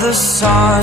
the sun.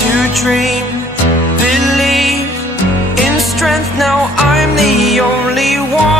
To dream, believe in strength. Now I'm the only one.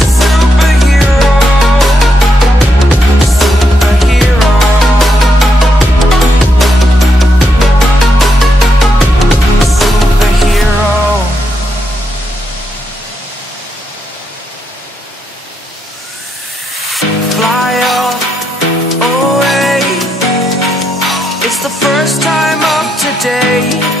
day.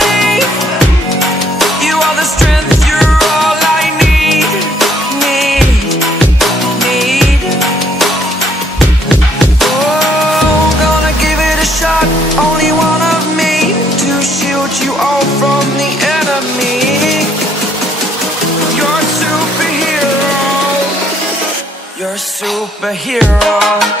superhero.